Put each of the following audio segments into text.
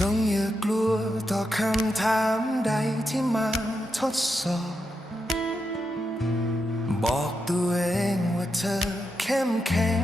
จงอย่ากลัวต่อคำถามใดที่มาทดสอบ บอกตัวเองว่าเธอเข้มแข็ง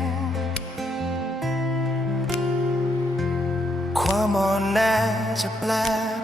ความอ่อนแอจะแปล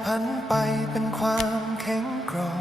พันไปเป็นความแข็งกร่ง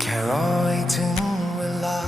แค่รอให้ถึงเวลา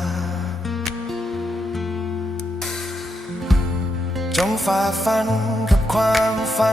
จงฝ่าฟัน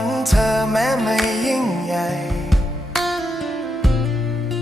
ฝันเธอแม้ไม่ยิ่งใหญ่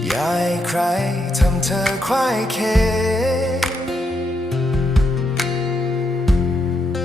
อย่าให้ใครทำเธอควายเค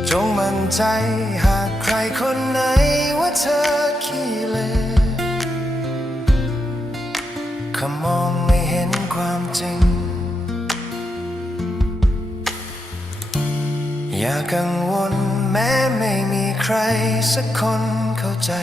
จงมั่นใจหากใครคนไหนว่าเธอขี้เลเขมองไม่เห็นความจริง อย่ากังวลแม้ไม่มีใครสักคน เข้าใจ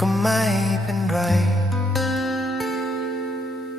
ก็ไม่เป็นไร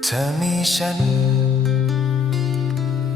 เธอมีฉัน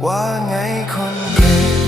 ว่าไงคนเก่ง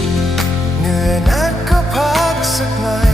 เหนื่อยนักก็พักสักหน่อย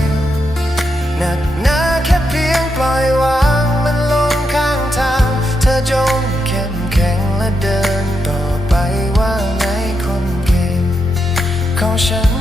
หนักหนาแค่เพียงปล่อยวางมันลงข้างทาง เธอจงเข้มแข็งและเดินต่อไปว่าไงคนเก่งของฉัน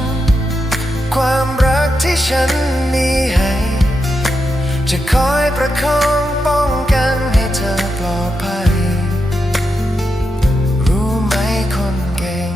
ความรักที่ฉันมี จะคอยประคองป้องกันให้เธอปลอดภัย รู้ไหมคนเก่ง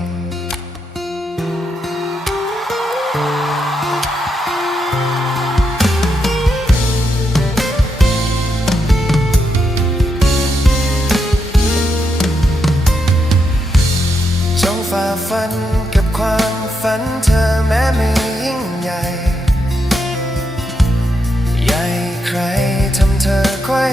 จงฝ่าฟันกับความฝันเธอแม้ไม่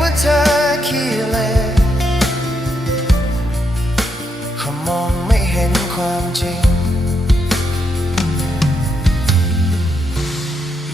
ว่าเธอขี้เลเขามองไม่เห็นความจริง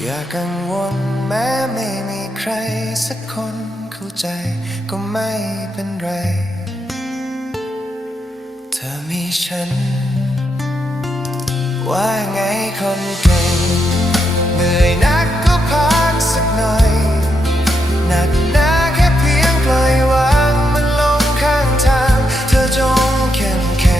อย่ากังวลแม้ไม่มีใครสักคนเข้าใจก็ไม่เป็นไร เธอมีฉัน ว่าไงคนเก่งเหนื่อยนัก